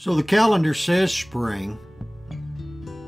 So the calendar says spring,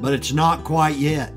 but it's not quite yet.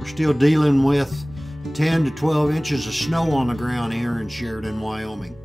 We're still dealing with 10 to 12 inches of snow on the ground here in Sheridan, Wyoming.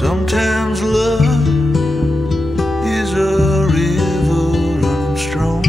Sometimes love is a river running strong,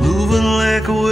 moving like a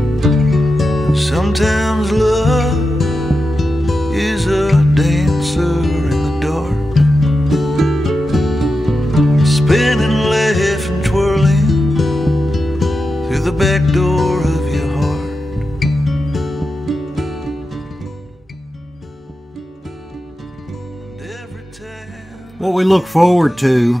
What we look forward to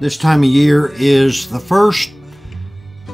this time of year is the first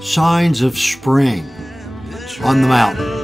signs of spring on the mountain.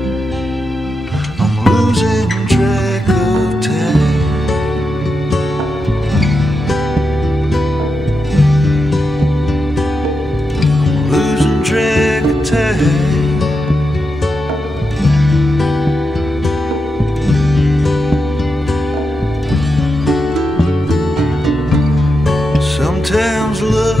Sometimes love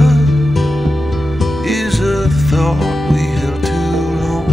is a thought we held too long.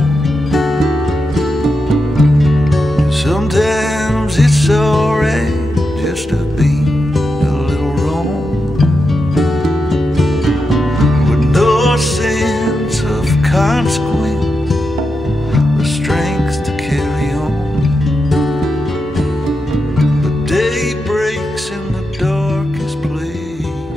Sometimes it's alright just to be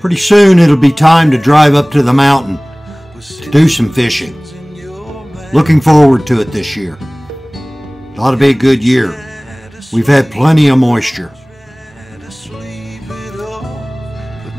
Pretty soon it'll be time to drive up to the mountain to do some fishing. Looking forward to it this year. It ought to be a good year. We've had plenty of moisture.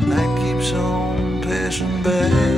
but keeps on passing.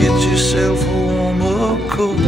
Get yourself a warm-up coat.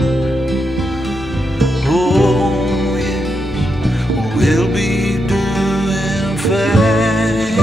Oh yes, we'll be doing fine.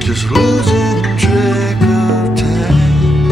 Just losing track of time.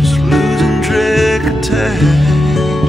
Just losing track of time.